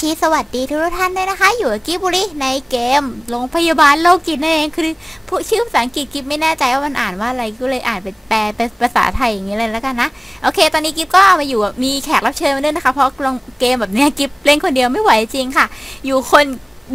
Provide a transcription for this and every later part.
ชีสวัสดีทุกท่านด้วยนะคะ อยู่กับกิบบุรีในเกมโรงพยาบาลโลกินนั่นเองคือผู้ชื่อภาษาอังกฤษกิบไม่แน่ใจว่ามันอ่านว่าอะไรก็เลยอ่านเป็นแปลเป็นภาษาไทยอย่างนี้เลยแล้วกันนะโอเค ตอนนี้กิบก็มาอยู่กับมีแขกรับเชิญมาด้วยนะคะ เพราะลงเกมแบบเนี้ยกิบเล่นคนเดียวไม่ไหวจริงค่ะ อยู่คน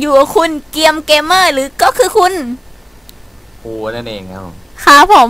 อยู่กับคุณเกียมเกมเมอร์หรือก็คือคุณครูนั่นเองครับผมครับผม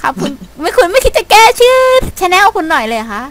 ครับคุณไม่คุณไม่คิดจะแก้ชื่อชแนลคุณหน่อยเลยเหรอคะ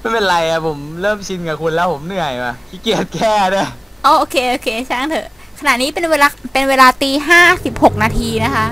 ไม่เป็นไรอะผมเริ่มชินกับคุณแล้วผมเหนื่อยมาขี้เกียจแก้ด้วยอ๋อโอเคโอเคช่างเถอะ ขณะนี้เป็นเวลาเป็นเวลาตีห้าสิบหกนาทีนะคะ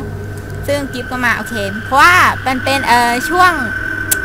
ซึ่งกิฟก็มาโอเค เพราะว่ามันเป็นเอ่อช่วง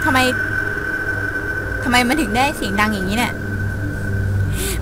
ทำไมทำไมมันถึงได้เสียงดังอย่างนี้เนี่ย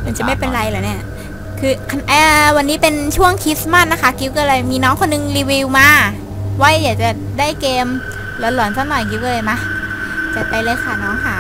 มันจะไม่เป็นไรเหรอเนี่ย คือเอ่อวันนี้เป็นช่วงคริสต์มาสนะคะ กิฟก็เลยมีน้องคนนึงรีวิวมาว่าอยากจะได้เกมหลอนๆสักหน่อยกิฟเลยมาจัดไปเลยค่ะน้องหา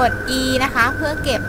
กด E นะคะเพื่อเก็บ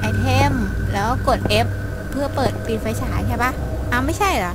ไอเทม แล้วก็กด F เพื่อเปิดปิดไฟฉายใช่ปะอ้าวไม่ใช่เหรอ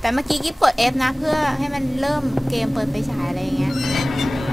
แต่เมื่อกี้กิ๊บกด F นะ เพื่อให้มันเริ่มเกมเปิดไฟฉายอะไรอย่างเงี้ย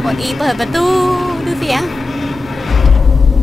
กด E เปิดประตูดูเสียง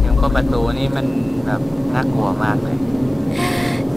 ยังเปิดประตูนี่มันแบบน่ากลัวมากเลย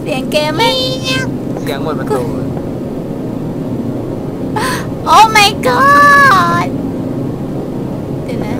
เสียงเกมไม่เสียงเปิดประตู โอ้ my god เดี๋ยวนะ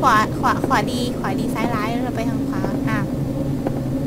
ขวา ขวา ขวาดี ขวาดีซ้ายร้ายเราไปทางขวาอะ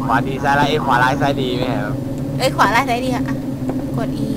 ขวาดีซ้ายร้ายเอ้ยขวาร้ายซ้ายดีไหมครับเอ้ยขวาร้ายซ้ายดีค่ะอะกด E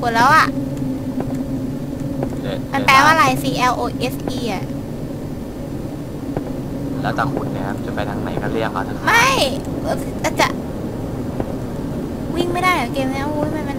กดแล้วอะ เดี๋ยมันแปลว่าอะไร C L O S E อะ แล้วแต่คุณนะครับจะไปทางไหนก็เรียกเอาเถอะครับไม่เอ่อจะ วิ่งไม่ได้เหรอเกมเนี้ยอุ้ยมันมัน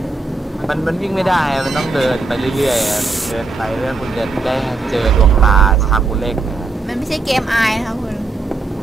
มันมันวิ่งไม่ได้อะมันต้องเดินไปเรื่อยๆอะเดินไปเรื่อยคุณจะได้เจอดวงตาชาบูเล็กนะครับมันไม่ใช่เกมอายนะคะคุณ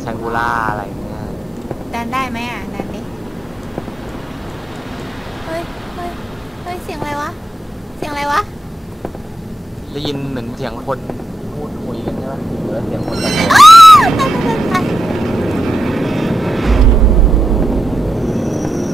แชงกูล่าอะไรเงี้ย ดันได้ไหมอะดันดิเฮ้ยเฮ้ยเฮ้ยเสียงอะไรวะ เสียงอะไรวะ ได้ยินเหมือนเสียงคนพูดคุยกันใช่ไหมหรือว่าเสียงคนตะโกน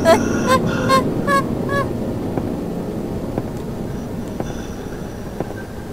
เอ้ยเอ้ยเอ้ยเอ้ยเอ้ย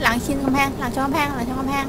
หลังชินกำแพงหลังช่องกำแพงหลังช่องกำแพง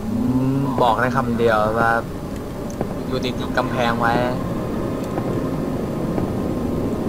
อืมบอกได้คำเดียวว่า อยู่ติดๆกำแพงไว้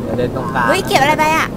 อย่าเดินตรงกลางเฮ้ยเก็บอะไรไปอะ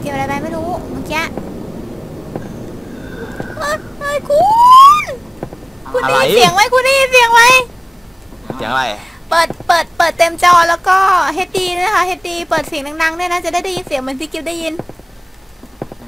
เก็บอะไรไปไม่รู้เมื่อกี้เฮ้ยเฮ้ยคุณคุณได้ยินเสียงไหมคุณได้ยินเสียงไหมเสียงอะไร เปิดเปิดเปิดเต็มจอแล้วก็ HD นะคะ HD เปิดเสียงดังๆด้วยนะจะได้ได้ยินเสียงเหมือนที่กิฟได้ยิน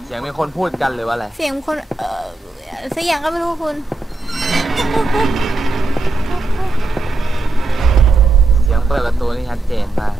เสียงมีคนพูดกันหรือว่าอะไร เสียงคนเออเสียงก็ไม่รู้คุณ ปิดประตูนี่ชัดเจนมาก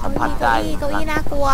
สัมผัสได้เก้าอี้เก้าอี้น่ากลัว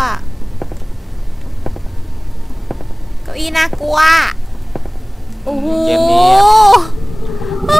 เก้าอี้น่ากลัว โอ้โหเกมนี้เห็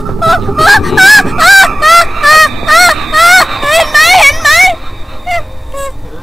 นไหมเห็นไหม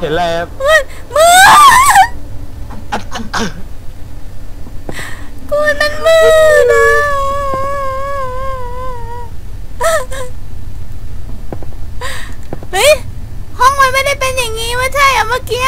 เห็นอะไรครับมือมือกูนั่นมือนะเฮ้ย ห้องมันไม่ได้เป็น อย่างนี้ไม่ใช่เหรอะเมื่อกี้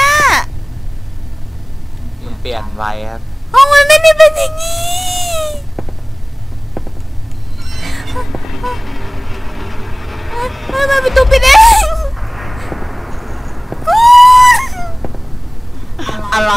มันเปลี่ยนไวครับห้องมันไม่ได้เป็นอย่างนี้เฮ้ยเฮ้ยมันประตูปิดเองกูอะไร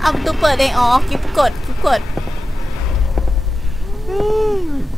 เอาประตูเปิดเองอ๋อกิฟกดกิฟกด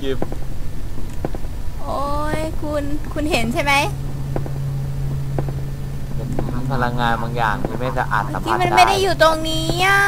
กิบโอ้ยคุณคุณเห็นใช่ไหมเป็น พลังงานบางอย่างที่ไม่สะอาดสัเมื่มอผักี้สมันไม่ได้อยู่ตรงนี้อะ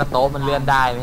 กระโต๊ะมันเลื่อนได้ไหม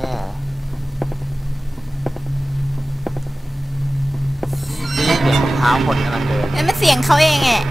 ได้ยินเสียงเท้าคนกำลังเดินนั่นมันเสียงเขาเองแหละ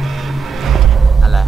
อะไร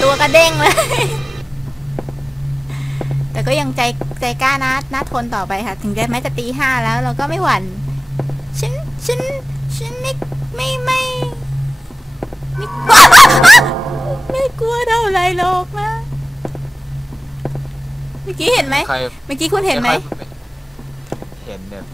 ตัวกระเด้งเลย แต่ก็ยังใจใจกล้านะน่าทนต่อไปค่ะ ถึงจะแม้จะตีห้าแล้วเราก็ไม่หวั่นฉันฉันฉันไม่ไม่ไม่ไม่กลัวไม่กลัวเท่าไรหรอกนะเมื่อกี้เห็นไหมใครเมื่อกี้คุณเห็นไหมค่อยเห็นเนี่ย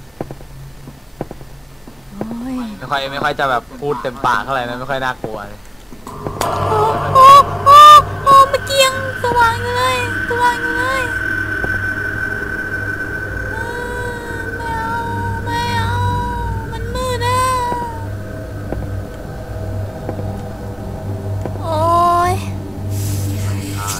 โอ้ยไม่ค่อยไม่ค่อยจะแบบพูดเต็มปากเท่าไหร่นะไม่ค่อยน่ากลัวเลยโอ้โอ้โอ้โอ้เมื่อกี้ยังสว่างอยู่เลยสว่างอยู่เลย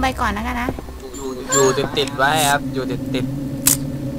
ไปก่อนแล้วกันนะอยู่อยู่ติดติดๆไว้ครับ อยู่ติดติด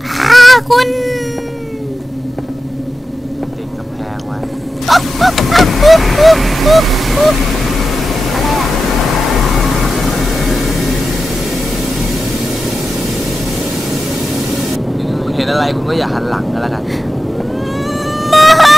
อ่าคุณๆติดกำแพงไว้อะไรอะคุณเห็นอะไรคุณก็อย่าหันหลังกันแล้วกัน มาฮะ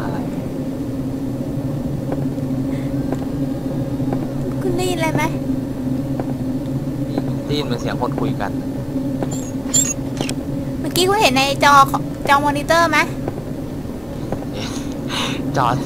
อะไร คุณได้ยินอะไรไหม ได้ยินเป็นเสียงคนคุย กัน เมื่อกี้คุณเห็นในจอจอมอนิเตอร์ไหมจอด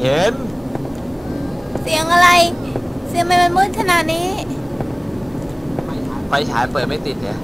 เห็น เสียงอะไร เสียงทำไมมันมืดขนาดนี้ ไฟฉายเปิดไม่ติดเนี่ย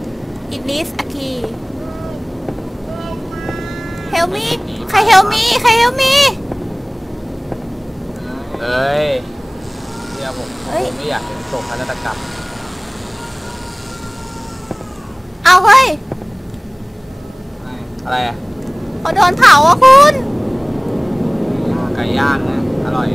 It needs a key Help me ใคร help me ใคร help me เอ้ยเนี่ยผมเฮ้ยผมไม่อยากเห็นโศกนาฏกรรม เอาเฮ้ยอะไรอะเขาโดนเผาอะคุณ ไก่ย่างนะอร่อย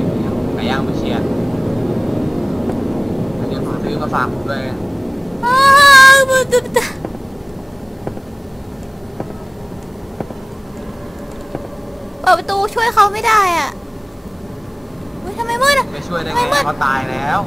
ไก่ย่างมาเชียร์อันนี้ผมซื้อมาฝากผมด้วยอ้าวมันจะเปิดประตูช่วยเขาไม่ได้อะอุ๊ยทำไมมืดอะไม่ช่วยได้ไม่ไงไม่เขาตายแล้ว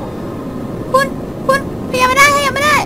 คุณ คุณขยับไม่ได้ขยับไม่ได้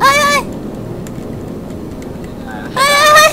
เอ้ยเอ้ยเอ้ยเอ้ย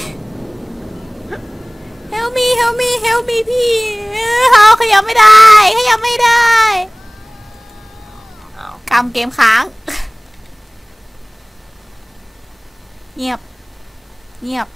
help me help me พี่เออเขาขยับไม่ได้ขยับไม่ได้กำเกมค้าง เงียบ เงียบ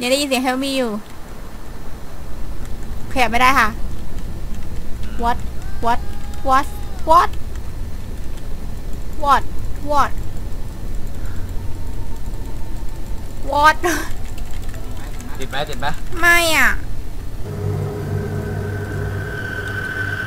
ยังได้ยินเสียง help me อยู่ขยับไม่ได้ค่ะ what what what what what what what ติดไหมติดไหมไม่อะ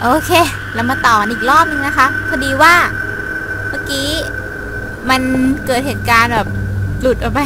โอเค เรามาต่อกันอีกรอบนึงนะคะ พอดีว่าเมื่อกี้ มันเกิดเหตุการณ์แบบหลุดออกไป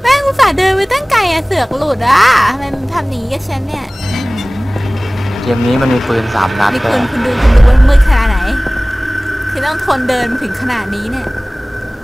แม่งอุตส่าห์เดินไปตั้งไกลอะเสือกหลุดอะทำไมมันทำอย่างนี้กับฉันเนี่ยเกมนี้มันมีปืนสามนัดนี่เลคุณยคุณดูคุณดูว่ามืดขนาดไหน คือต้องทนเดินมาถึงขนาดนี้เนี่ย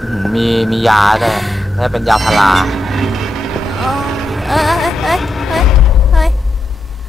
อืมมีมียาด้วยน่าจะเป็นยาพารา เออเออเอ้ยเฮ้ยเฮ้ย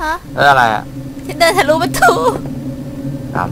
ฮะเอออะไรอะฉันเดินทะลุประตูครับ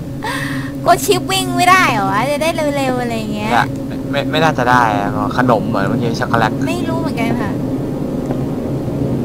กดชิปวิ่งไม่ได้เหรอวะจะได้เร็วๆอะไรอย่างเงี้ย เนี่ยไม่ไม่ไม่น่าจะได้อะขนมเหมือนเมื่อกี้ช็อกโกแลตไม่รู้เหมือนกันค่ะ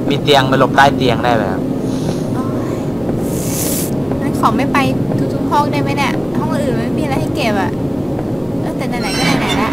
มีเตียงไปหลบใต้เตียงได้ไหมครับโอ๊ยงั้นขอไม่ไปทุกๆห้องได้ไหมเนี่ย ห้องอื่นไม่มีอะไรให้เก็บอะเออแต่ไหนๆก็ไหนๆละ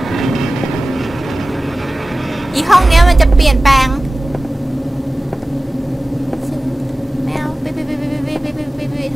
อีห้องเนี้ยมันจะเปลี่ยนแปลง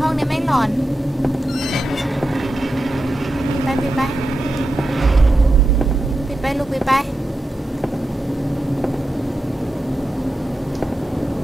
ห้องนี้ไม่งหลอน ไปไปไป ปิดไปลูกปิดไป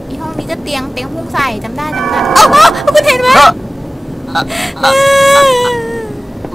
อีห้องนี้ก็เตียงเตียงพุ่งใส่จำได้จำได้โอ้โหคุณเห็นไหมเอ้ออะอะ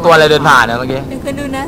ตัวอะไรเดินผ่านเนี่ยเมื่อกี้เดี๋ยวคุณดูนะ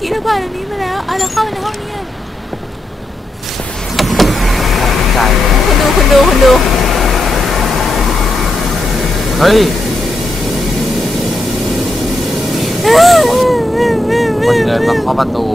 กี่ระบาดอันนี้มาแล้วเอาเราเข้าไปในห้องนี้เลย ใจคุณดูคุณดูคุณดู เฮ้ย คนเดินมาเคาะประตู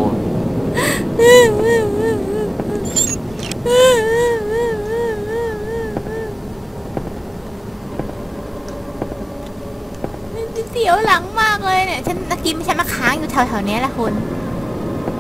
เสียวหลังมากเลยเนี่ย ฉันตะกี้ฉันมาค้างอยู่แถวๆเนี้ยแหละคุณ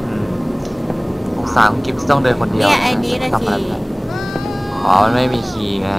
อืมสงสารคุณกิฟต์ต้องเดินคนเดียวเนี่ยไอ้นี้นะทำอะไรที ไม่ได้ อ๋อ มันไม่มีคีย์ไง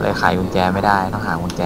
เลยไขกุญแจไม่ได้ ต้องหากุญแจ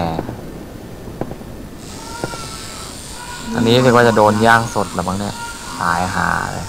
อันนี้เรียกว่าจะโดนย่างสดหรือมั้งเนี่ย ตายหาเลย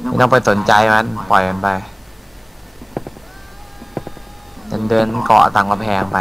ไม่ต้องไปสนใจมัน ปล่อยมันไปเดินเดินเกาะต่างกำแพงไป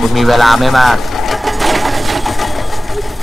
คุณมีเวลาไม่มาก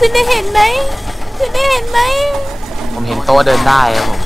คุณได้เห็นไหมคุณได้เห็นไหมผมเห็นโต๊ะเดินได้ครับผม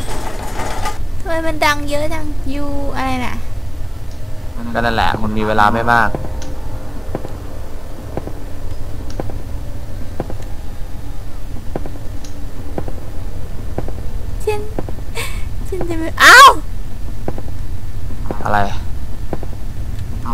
ทำไมมันดังเยอะจังยูอะไรน่ะก็นั่นแหละคุณมีเวลาไม่มาก ฉันฉันจะไม่อ้าวอะไร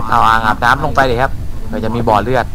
เอาอ่างอาบน้ำลงไปดิครับเดี๋ยวจะมีบ่อเลือด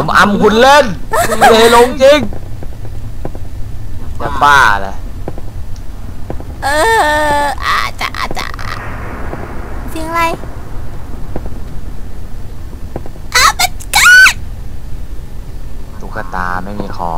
ผมอำคุณเล่นไม่ได้ลงจริงจะบ้าเลยเอออาจจะอาจจะเสียงอะไรอ้าวมันกัดตุ๊กตาไม่มีคอ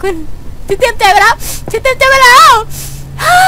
คุณฉันเตรียมใจไปแล้วฉันเตรียมใจไปแล้วฮ่า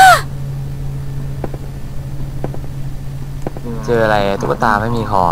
เจออะไรตุ๊กตาไม่มีคอ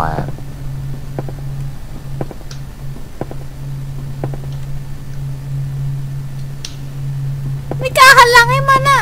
ไม่กล้าหันหลังให้มันอะ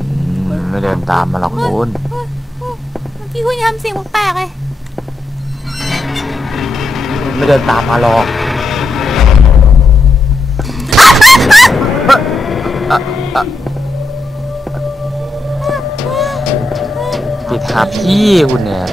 อืมไม่เดินตามมาหรอกคุณเฮ้ยเฮ้ยเมื่อกี้คุณทำเสียงแปลกๆเลยไม่เดินตามมาหรอกปิดหาพี่คุณเนี่ย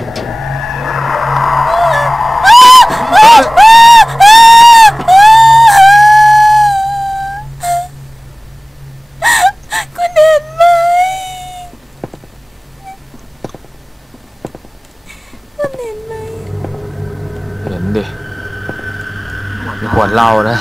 เหล้านะ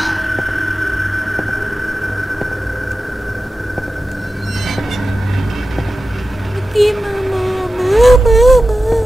ตีมือมือมือมือมือ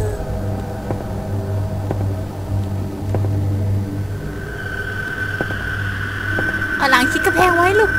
เอาหลังชิดกระแพงไว้ลูก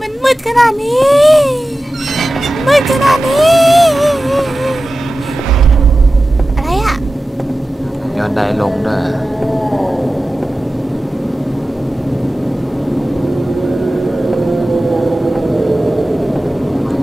มันมืดขนาดนี้ มืดขนาดนี้ อะไรอะย้อนไดลงด้วย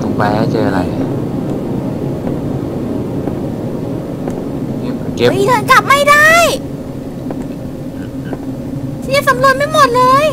ตรงไปให้เจออะไร เก็บเฮ้ยเดินกลับไม่ได้ฉันจะสำรวจไม่หมดเลย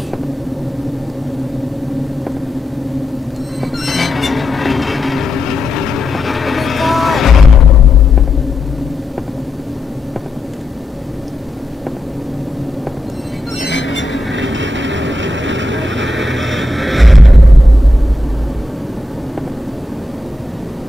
Oh my god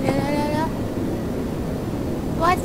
เดี๋ยวเดี๋ยวเดี๋ยว what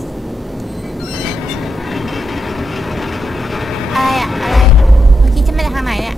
อะไรอะอะไร เมื่อกี้ฉันไปทางไหนเนี่ย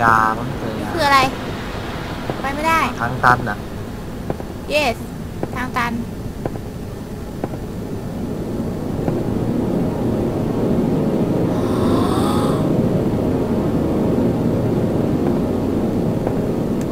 ยาต้องเจอยาคืออะไร ไปไม่ได้ทั้งตันอะ yes ทางตัน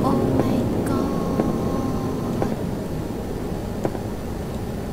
โอ้ my god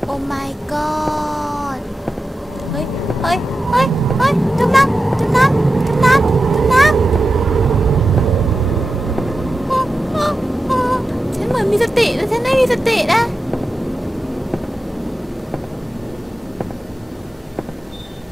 โอ้ my god เฮ้ย เฮ้ย เฮ้ย เฮ้ยจมน้ำจมน้ำจมน้ำจมน้ำโอ้โอ้โอ้ฉันเห มีสติแต่ฉันไม่มีสตินะ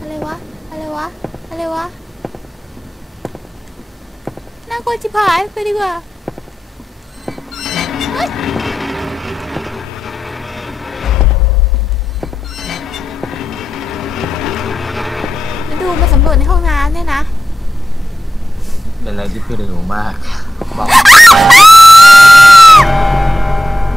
อะไรวะอะไรวะอะไรวะน่ากลัวจิบหายไปดีกว่าดูมาสำรวจในห้องน้ำเนี่ยนะ เป็นอะไรที่พี่หนูมากบอก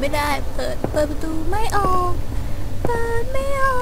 ไม่ได้ เปิด เปิดประตูไม่ออก เปิดไม่ออ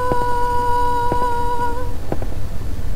ก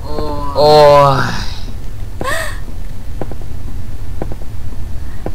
โอ้โอ้ย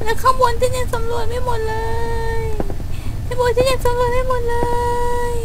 แล้วข้างบนฉันยังสำรวจไม่หมดเลยข้างบนฉันยังสำรวจไม่หมดเลย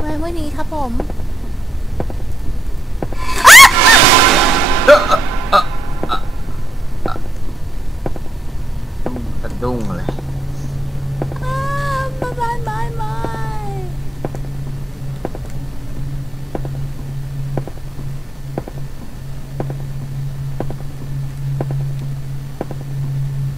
ไว้เมื่อนี้ครับ ผมสะดุ้งเลยอ้าวบายบายบายบาย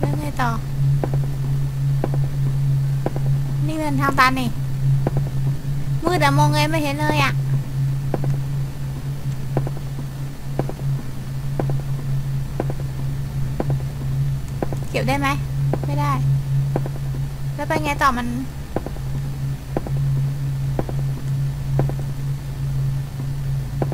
แล้วไงต่อ นี่เป็นทางตันนี่ มืดอะมองไงไม่เห็นเลยอะเก็บได้ไหม ไม่ได้ แล้วไปไงต่อมัน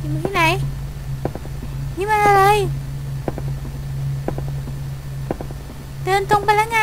นี่มันที่ไหน นี่มันอะไร เดินตรงไปแล้วไง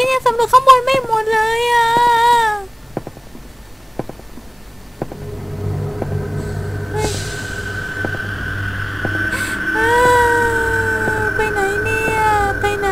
ฉันยังสำรวจข้างบนไม่หมดเลยอะเฮ้ยอ้าวไปไหนเนี่ย ไปไหน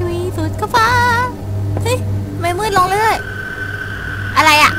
ดุยสุดกระฟ้า เฮ้ยทำไม่มืดลงเลยๆอะไรอะ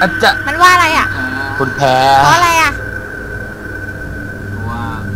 อาจจะมันว่าอะไรอะอ่าคุณแพ้ เพราะอะไรอะว่า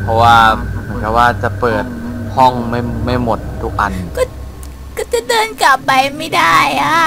เพราะว่าเหมือนกับว่าจะเปิดห้องไม่ไม่หมดทุกอัน ก็จะเดินกลับไปไม่ได้อะ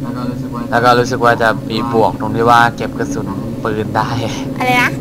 แล้วก็รู้สึกว่าแล้วก็รู้สึกว่าจะมีบวกตรงที่ว่าเก็บกระสุนปืนได้ อะไรนะ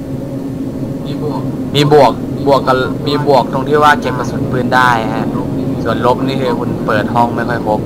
มีบวก มีบวกบวกกับมีบวกตรงที่ว่าเก็บกระสุนปืนได้ฮะลบนี่ส่วนลบนี่คือคุณเปิดห้องไม่ค่อยครบ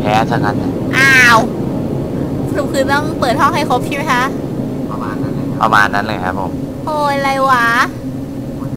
แพ้ทั้งนั้นนะอ้าวสรุปคือต้องเปิดห้องให้ครบใช่ไหมคะ ประมาณนั้นเลยประมาณนั้นเลยครับผม โอ้ยอะไรวะ